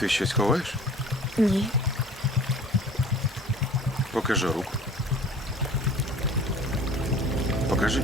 Ти щось ховаєш? Ні. Покажи руку. Покажи.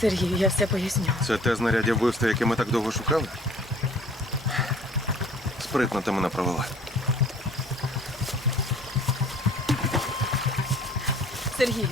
Сергію, я все поясню. Це те знаряддя вбивства, яке ми так довго шукали? Спритно ти мене провела. Сергію.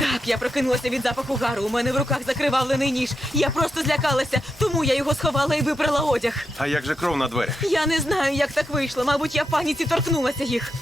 Так, я прокинулася від запаху гару. У мене в руках закривавлений ніж. Я просто злякалася, тому я його сховала і випрала одяг. А як же кров на дверях? Я не знаю, як так вийшло. Мабуть, я в паніці торкнулася їх.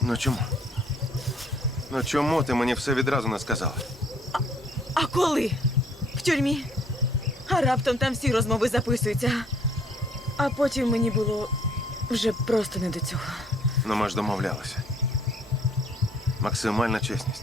Ну чому? Ну чому ти мені все відразу не сказала? А коли? В тюрмі. А раптом там всі розмови записуються. А потім мені було вже просто не до цього. Ну ми ж домовлялися. Максимальна чесність.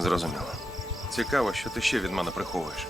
Зрозуміло. Цікаво, що ти ще від мене приховуєш.